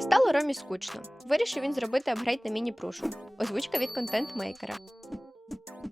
Стало Ромі скучно. Вирішив він зробити апгрейд на міні-прушу. Озвучка від контент-мейкера.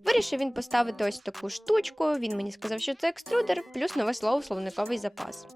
Вирішив він поставити ось таку штучку. Він мені сказав, що це екструдер, плюс нове слово словниковий запас.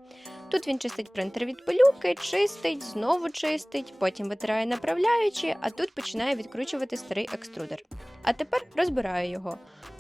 Тут він чистить принтер від пилюки, чистить, знову чистить, потім витирає направляючи, а тут починає відкручувати старий екструдер. А тепер розбираю його.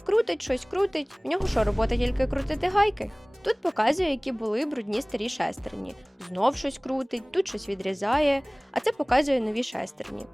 Крутить щось крутить. В нього що, робота тільки крутити гайки? Тут показує, які були брудні старі шестерні. Знов щось крутить, тут щось відрізає, а це показує нові шестерні.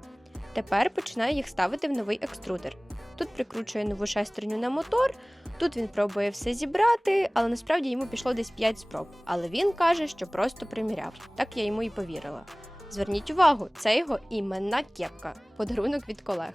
Тепер починає їх ставити в новий екструдер. Тут прикручує нову шестерню на мотор, тут він пробує все зібрати, але насправді йому пішло десь 5 спроб. Але він каже, що просто приміряв. Так я йому і повірила. Зверніть увагу, це його іменна кепка, подарунок від колег.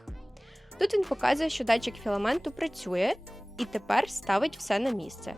Тут він показує, що датчик філаменту працює і тепер ставить все на місце.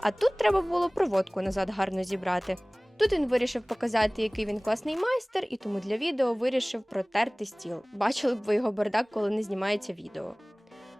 А тут треба було проводку назад гарно зібрати. Тут він вирішив показати, який він класний майстер, і тому для відео вирішив протерти стіл. Бачили б ви його бардак, коли не знімається відео.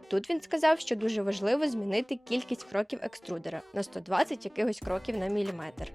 Тут він сказав, що дуже важливо змінити кількість кроків екструдера на 120 якихось кроків на міліметр.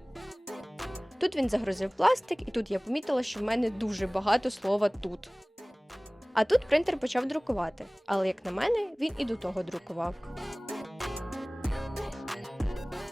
Тут він загрузив пластик, і тут я помітила, що в мене дуже багато слова тут. А тут принтер почав друкувати, але як на мене, він і до того друкував.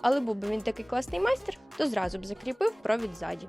Але був би він такий класний майстер, то зразу б закріпив провід ззаді.